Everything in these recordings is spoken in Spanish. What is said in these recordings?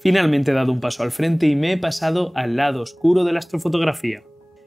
Finalmente he dado un paso al frente y me he pasado al lado oscuro de la astrofotografía.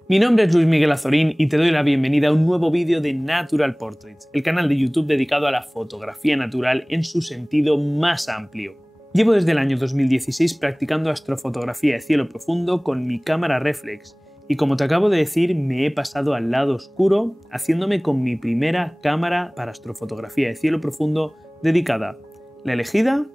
Mi nombre es Luis Miguel Azorín y te doy la bienvenida a un nuevo vídeo de Natural Portraits, el canal de YouTube dedicado a la fotografía natural en su sentido más amplio. Llevo desde el año 2016 practicando astrofotografía de cielo profundo con mi cámara reflex y como te acabo de decir me he pasado al lado oscuro haciéndome con mi primera cámara para astrofotografía de cielo profundo dedicada. La elegida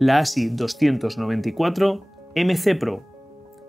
la ASI 294 MC Pro.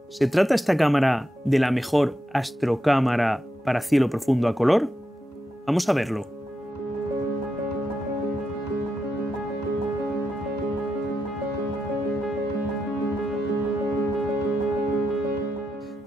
¿Se trata esta cámara de la mejor astrocámara para cielo profundo a color? Vamos a verlo.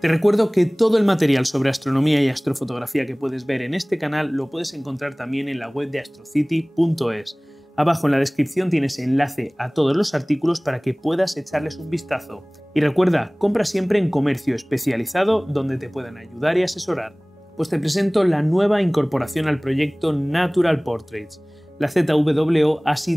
Te recuerdo que todo el material sobre astronomía y astrofotografía que puedes ver en este canal lo puedes encontrar también en la web de astrocity.es Abajo en la descripción tienes enlace a todos los artículos para que puedas echarles un vistazo. Y recuerda, compra siempre en comercio especializado donde te puedan ayudar y asesorar. Pues te presento la nueva incorporación al proyecto Natural Portraits, la ZWO ASI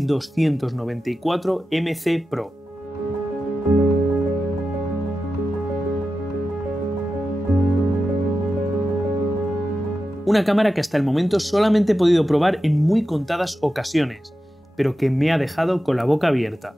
294 MC Pro. Una cámara que hasta el momento solamente he podido probar en muy contadas ocasiones, pero que me ha dejado con la boca abierta.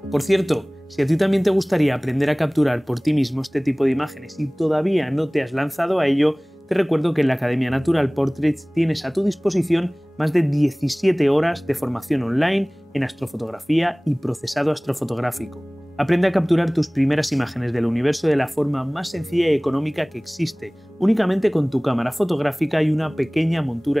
Por cierto, si a ti también te gustaría aprender a capturar por ti mismo este tipo de imágenes y todavía no te has lanzado a ello, te recuerdo que en la Academia Natural Portraits tienes a tu disposición más de 17 horas de formación online en astrofotografía y procesado astrofotográfico. Aprende a capturar tus primeras imágenes del universo de la forma más sencilla y económica que existe, únicamente con tu cámara fotográfica y una pequeña montura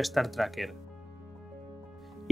Star Tracker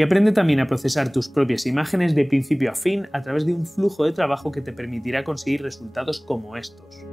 y aprende también a procesar tus propias imágenes de principio a fin a través de un flujo de trabajo que te permitirá conseguir resultados como estos.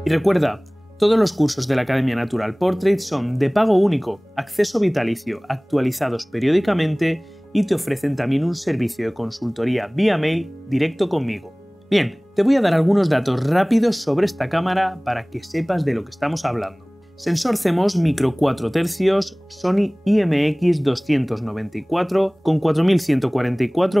Y recuerda, todos los cursos de la Academia Natural Portrait son de pago único, acceso vitalicio, actualizados periódicamente y te ofrecen también un servicio de consultoría vía mail directo conmigo. Bien, te voy a dar algunos datos rápidos sobre esta cámara para que sepas de lo que estamos hablando. Sensor CMOS micro 4 tercios Sony IMX 294 con 4144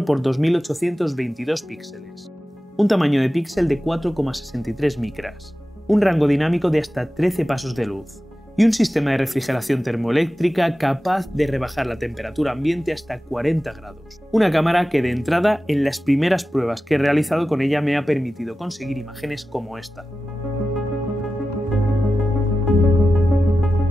x 2822 píxeles. Un tamaño de píxel de 4,63 micras. Un rango dinámico de hasta 13 pasos de luz y un sistema de refrigeración termoeléctrica capaz de rebajar la temperatura ambiente hasta 40 grados. Una cámara que de entrada en las primeras pruebas que he realizado con ella me ha permitido conseguir imágenes como esta.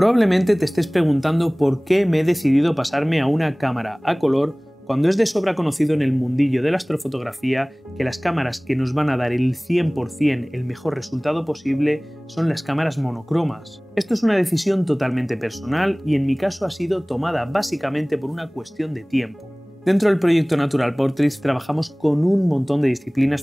Probablemente te estés preguntando por qué me he decidido pasarme a una cámara a color cuando es de sobra conocido en el mundillo de la astrofotografía que las cámaras que nos van a dar el 100% el mejor resultado posible son las cámaras monocromas. Esto es una decisión totalmente personal y en mi caso ha sido tomada básicamente por una cuestión de tiempo. Dentro del proyecto Natural Portraits trabajamos con un montón de disciplinas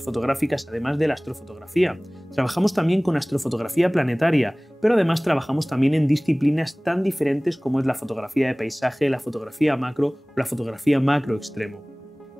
fotográficas además de la astrofotografía. Trabajamos también con astrofotografía planetaria, pero además trabajamos también en disciplinas tan diferentes como es la fotografía de paisaje, la fotografía macro o la fotografía macro extremo.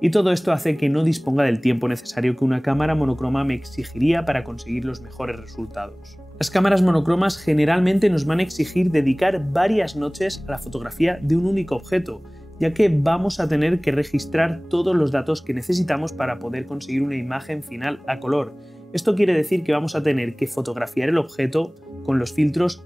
Y todo esto hace que no disponga del tiempo necesario que una cámara monocroma me exigiría para conseguir los mejores resultados. Las cámaras monocromas generalmente nos van a exigir dedicar varias noches a la fotografía de un único objeto, ya que vamos a tener que registrar todos los datos que necesitamos para poder conseguir una imagen final a color. Esto quiere decir que vamos a tener que fotografiar el objeto con los filtros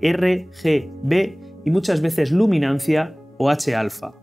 RGB y muchas veces luminancia o H-alfa.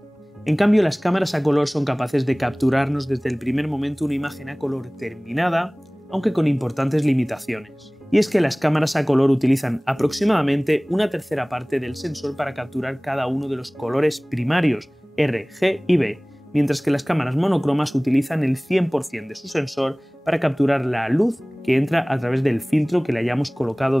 En cambio, las cámaras a color son capaces de capturarnos desde el primer momento una imagen a color terminada, aunque con importantes limitaciones. Y es que las cámaras a color utilizan aproximadamente una tercera parte del sensor para capturar cada uno de los colores primarios, R, G y B, mientras que las cámaras monocromas utilizan el 100% de su sensor para capturar la luz que entra a través del filtro que le hayamos colocado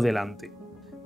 delante.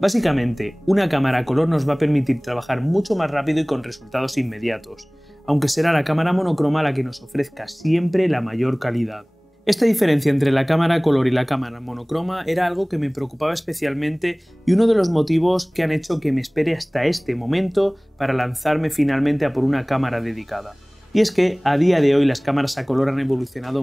Básicamente, una cámara color nos va a permitir trabajar mucho más rápido y con resultados inmediatos, aunque será la cámara monocroma la que nos ofrezca siempre la mayor calidad. Esta diferencia entre la cámara color y la cámara monocroma era algo que me preocupaba especialmente y uno de los motivos que han hecho que me espere hasta este momento para lanzarme finalmente a por una cámara dedicada. Y es que a día de hoy las cámaras a color han evolucionado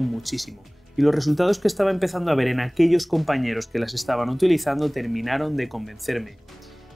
muchísimo. y los resultados que estaba empezando a ver en aquellos compañeros que las estaban utilizando terminaron de convencerme.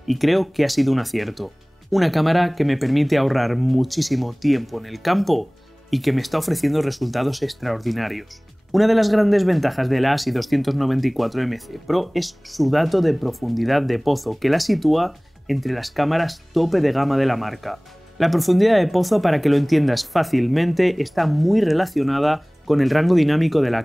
Y creo que ha sido un acierto. Una cámara que me permite ahorrar muchísimo tiempo en el campo y que me está ofreciendo resultados extraordinarios. Una de las grandes ventajas de la ASI 294MC Pro es su dato de profundidad de pozo, que la sitúa entre las cámaras tope de gama de la marca. La profundidad de pozo, para que lo entiendas fácilmente, está muy relacionada con el rango dinámico de la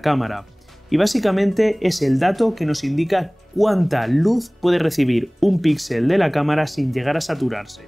cámara, y básicamente es el dato que nos indica cuánta luz puede recibir un píxel de la cámara sin llegar a saturarse.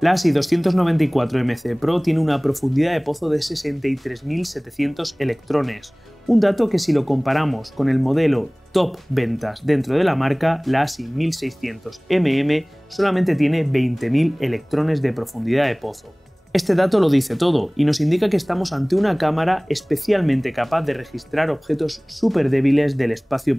La ASI 294MC Pro tiene una profundidad de pozo de 63.700 electrones, un dato que si lo comparamos con el modelo top ventas dentro de la marca, la ASI 1600mm solamente tiene 20.000 electrones de profundidad de pozo. Este dato lo dice todo y nos indica que estamos ante una cámara especialmente capaz de registrar objetos súper débiles del espacio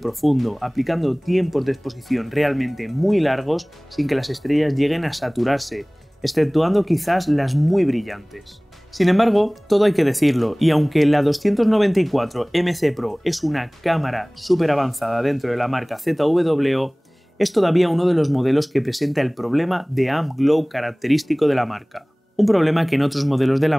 profundo, aplicando tiempos de exposición realmente muy largos sin que las estrellas lleguen a saturarse, exceptuando quizás las muy brillantes. Sin embargo, todo hay que decirlo, y aunque la 294 MC Pro es una cámara súper avanzada dentro de la marca ZWO, es todavía uno de los modelos que presenta el problema de AMP Glow característico de la marca, un problema que en otros modelos de la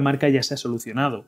marca ya se ha solucionado.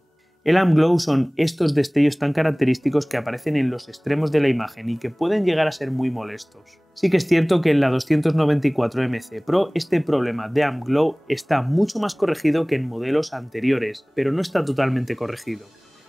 El AMP Glow son estos destellos tan característicos que aparecen en los extremos de la imagen y que pueden llegar a ser muy molestos. Sí que es cierto que en la 294MC Pro este problema de AMP Glow está mucho más corregido que en modelos anteriores, pero no está totalmente corregido.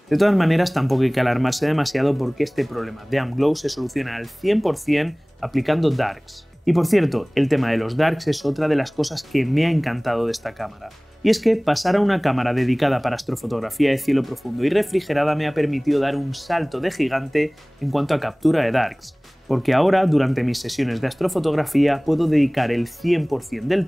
De todas maneras, tampoco hay que alarmarse demasiado porque este problema de AMP Glow se soluciona al 100% aplicando Darks. Y por cierto, el tema de los Darks es otra de las cosas que me ha encantado de esta cámara y es que pasar a una cámara dedicada para astrofotografía de cielo profundo y refrigerada me ha permitido dar un salto de gigante en cuanto a captura de darks, porque ahora durante mis sesiones de astrofotografía puedo dedicar el 100% del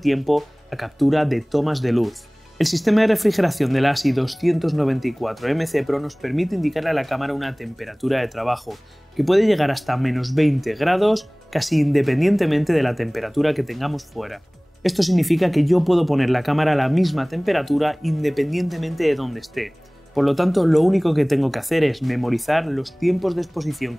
tiempo a captura de tomas de luz. El sistema de refrigeración de la ASI 294 MC Pro nos permite indicarle a la cámara una temperatura de trabajo, que puede llegar hasta menos 20 grados casi independientemente de la temperatura que tengamos fuera. Esto significa que yo puedo poner la cámara a la misma temperatura independientemente de donde esté. Por lo tanto, lo único que tengo que hacer es memorizar los tiempos de exposición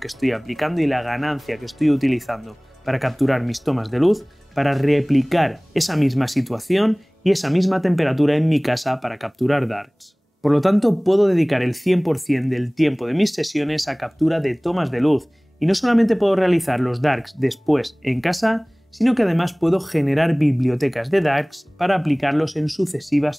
que estoy aplicando y la ganancia que estoy utilizando para capturar mis tomas de luz, para replicar esa misma situación y esa misma temperatura en mi casa para capturar darks. Por lo tanto, puedo dedicar el 100% del tiempo de mis sesiones a captura de tomas de luz y no solamente puedo realizar los darks después en casa, sino que además puedo generar bibliotecas de darks para aplicarlos en sucesivas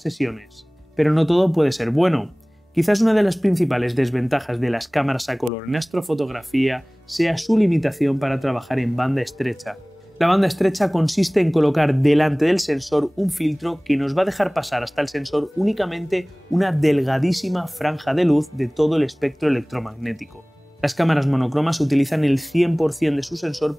sesiones. Pero no todo puede ser bueno. Quizás una de las principales desventajas de las cámaras a color en astrofotografía sea su limitación para trabajar en banda estrecha. La banda estrecha consiste en colocar delante del sensor un filtro que nos va a dejar pasar hasta el sensor únicamente una delgadísima franja de luz de todo el espectro electromagnético. Las cámaras monocromas utilizan el 100% de su sensor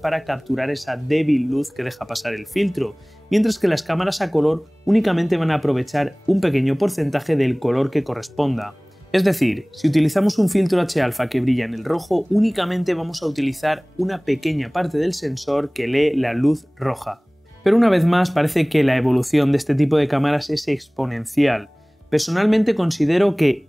para capturar esa débil luz que deja pasar el filtro, mientras que las cámaras a color únicamente van a aprovechar un pequeño porcentaje del color que corresponda. Es decir, si utilizamos un filtro H-alfa que brilla en el rojo, únicamente vamos a utilizar una pequeña parte del sensor que lee la luz roja. Pero una vez más parece que la evolución de este tipo de cámaras es exponencial, Personalmente considero que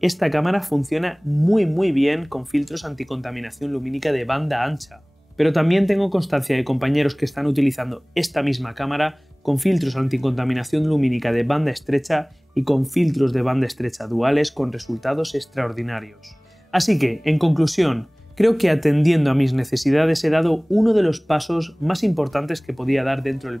esta cámara funciona muy muy bien con filtros anticontaminación lumínica de banda ancha, pero también tengo constancia de compañeros que están utilizando esta misma cámara con filtros anticontaminación lumínica de banda estrecha y con filtros de banda estrecha duales con resultados extraordinarios. Así que, en conclusión, creo que atendiendo a mis necesidades he dado uno de los pasos más importantes que podía dar dentro del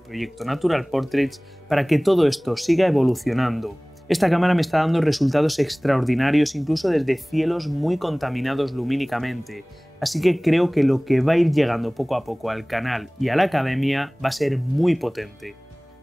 proyecto Natural Portraits para que todo esto siga evolucionando esta cámara me está dando resultados extraordinarios incluso desde cielos muy contaminados lumínicamente, así que creo que lo que va a ir llegando poco a poco al canal y a la academia va a ser muy potente.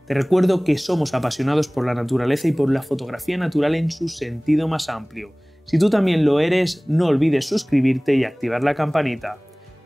Te recuerdo que somos apasionados por la naturaleza y por la fotografía natural en su sentido más amplio. Si tú también lo eres, no olvides suscribirte y activar la campanita.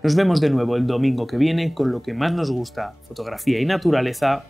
Nos vemos de nuevo el domingo que viene con lo que más nos gusta, fotografía y naturaleza,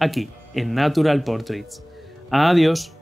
aquí, en Natural Portraits. Adiós.